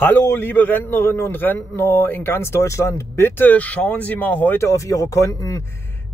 Hallo liebe Rentnerinnen und Rentner in ganz Deutschland, bitte schauen Sie mal heute auf Ihre Konten.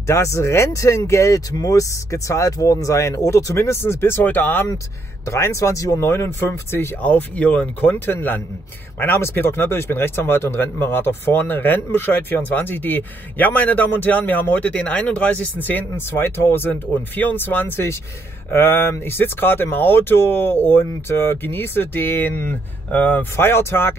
Das Rentengeld muss gezahlt worden sein oder zumindest bis heute Abend 23.59 Uhr auf Ihren Konten landen. Mein Name ist Peter Knöppel, ich bin Rechtsanwalt und Rentenberater von Rentenbescheid24.de. Ja, meine Damen und Herren, wir haben heute den 31.10.2024. Ähm, ich sitze gerade im Auto und äh, genieße den äh, Feiertag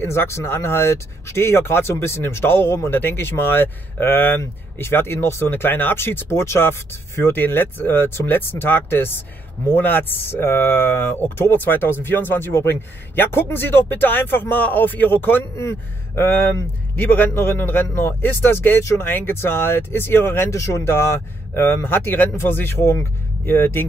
in Sachsen-Anhalt. Stehe hier gerade so ein bisschen im Stau rum und da denke ich mal, ähm, ich werde Ihnen noch so eine kleine Abschiedsbotschaft für den Let äh, zum letzten Tag des Monats äh, Oktober 2024 überbringen. Ja, gucken Sie doch bitte einfach mal auf Ihre Konten. Ähm, liebe Rentnerinnen und Rentner, ist das Geld schon eingezahlt? Ist Ihre Rente schon da? Ähm, hat die Rentenversicherung den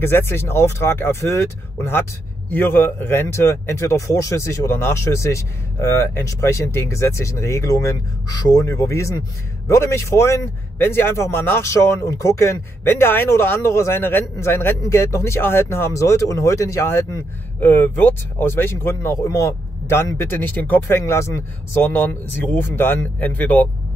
gesetzlichen Auftrag erfüllt und hat ihre Rente entweder vorschüssig oder nachschüssig äh, entsprechend den gesetzlichen Regelungen schon überwiesen. Würde mich freuen, wenn Sie einfach mal nachschauen und gucken, wenn der eine oder andere seine Renten, sein Rentengeld noch nicht erhalten haben sollte und heute nicht erhalten äh, wird, aus welchen Gründen auch immer, dann bitte nicht den Kopf hängen lassen, sondern Sie rufen dann entweder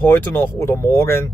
heute noch oder morgen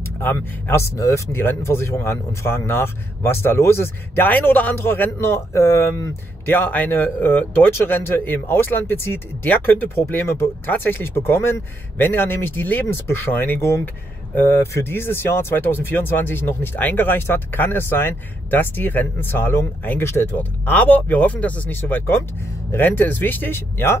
am 1.11. die Rentenversicherung an und fragen nach, was da los ist. Der ein oder andere Rentner, ähm, der eine äh, deutsche Rente im Ausland bezieht, der könnte Probleme be tatsächlich bekommen, wenn er nämlich die Lebensbescheinigung äh, für dieses Jahr 2024 noch nicht eingereicht hat, kann es sein, dass die Rentenzahlung eingestellt wird. Aber wir hoffen, dass es nicht so weit kommt. Rente ist wichtig, ja.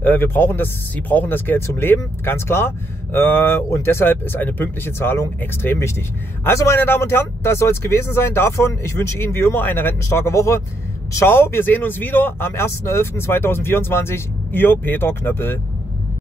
Äh, wir brauchen das, Sie brauchen das Geld zum Leben, ganz klar. Äh, und deshalb ist eine pünktliche Zahlung extrem wichtig. Also, meine Damen und Herren, das soll es gewesen sein davon. Ich wünsche Ihnen wie immer eine rentenstarke Woche. Ciao, wir sehen uns wieder am 1.11.2024. Ihr Peter Knöppel.